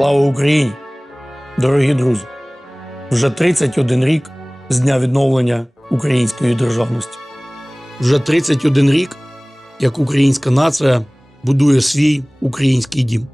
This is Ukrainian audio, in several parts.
Слава Україні! Дорогі друзі! Вже 31 рік з дня відновлення української державності. Вже 31 рік, як українська нація будує свій український дім.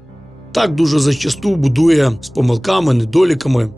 Так дуже зачасту будує з помилками, недоліками,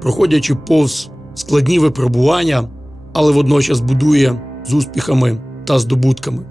проходячи повз складні випробування, але водночас будує з успіхами та здобутками.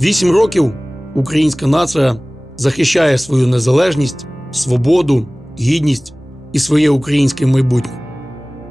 Вісім років українська нація захищає свою незалежність, свободу, гідність і своє українське майбутнє.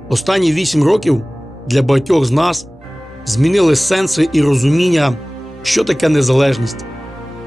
Останні вісім років для багатьох з нас змінили сенси і розуміння, що таке незалежність,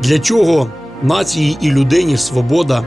для чого нації і людині свобода,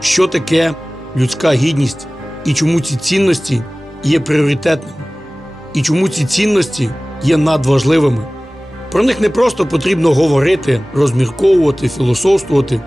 що таке людська гідність і чому ці цінності є пріоритетними, і чому ці цінності є надважливими. Про них не просто потрібно говорити, розмірковувати, філософствувати.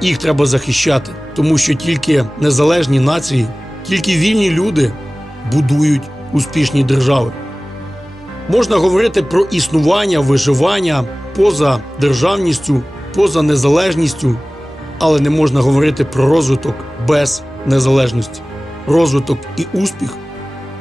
Їх треба захищати, тому що тільки незалежні нації, тільки вільні люди будують успішні держави. Можна говорити про існування, виживання поза державністю, поза незалежністю, але не можна говорити про розвиток без незалежності. Розвиток і успіх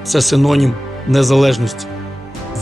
це синонім незалежності.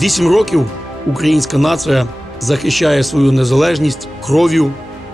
Вісім років українська нація захищає свою незалежність кров'ю,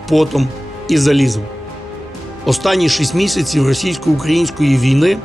потом і залізом. Останні шість місяців російсько-української війни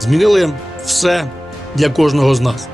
змінили все для кожного з нас.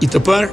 І тепер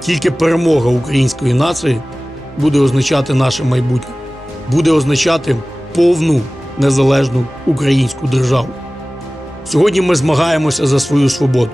тільки перемога української нації буде означати наше майбутнє, буде означати повну незалежну українську державу. Сьогодні ми змагаємося за свою свободу.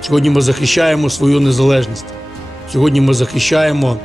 Сьогодні ми захищаємо свою незалежність. Сьогодні ми захищаємо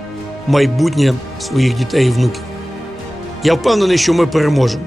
майбутнє своїх дітей і внуків. Я впевнений, що ми переможемо,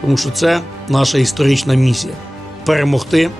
тому що це наша історична місія перемогти,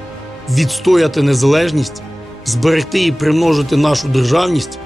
відстояти незалежність, зберегти і примножити нашу державність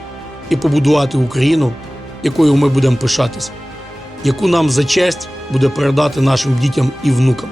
і побудувати Україну, якою ми будемо пишатися, яку нам за честь буде передати нашим дітям і внукам.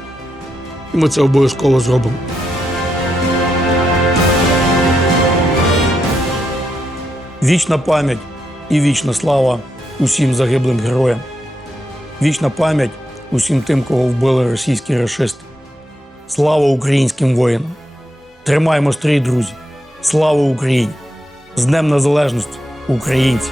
І ми це обов'язково зробимо. Вічна пам'ять і вічна слава усім загиблим героям. Вічна пам'ять усім тим, кого вбили російські расисти. Слава українським воїнам! Тримаємо стрій, друзі! Слава Україні! З Днем Незалежності, українці!